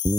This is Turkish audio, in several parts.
Sen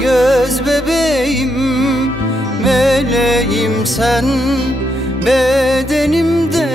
göz bebeğim Meleğim sen? Bedenimde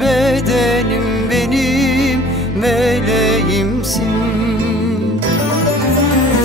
Bedenim benim Meleğimsin.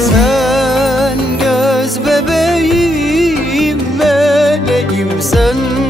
Sen göz bebeğim Meleğim sen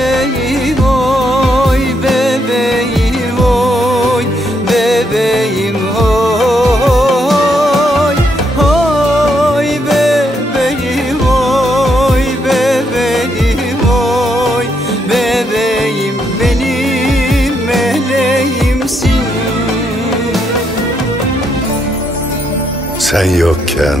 Sen yokken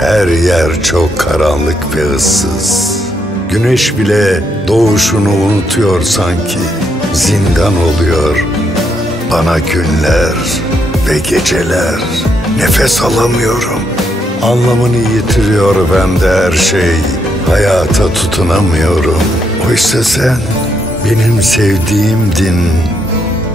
her yer çok karanlık ve ıssız. Güneş bile doğuşunu unutuyor sanki. Zindan oluyor bana günler ve geceler. Nefes alamıyorum. Anlamını yitiriyor bende her şey. Hayata tutunamıyorum. Oysa sen benim sevdiğimdin.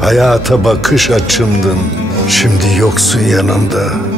Hayata bakış açımdın. Şimdi yoksun yanımda.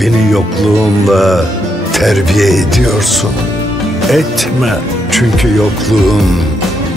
Beni yokluğunla terbiye ediyorsun. Etme. Çünkü yokluğun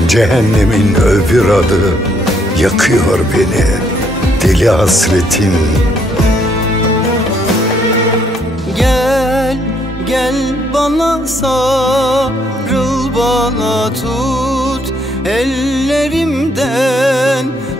cehennemin öbür adı. Yakıyor beni. Deli hasretin. Gel, gel bana sarıl bana tut. Ellerimden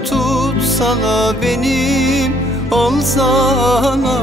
tutsana benim olsana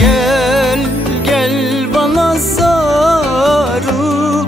Gel, gel bana sarıl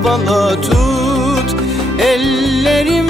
bana tut. Ellerimden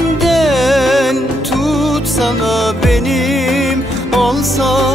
tutsana benim. Olsana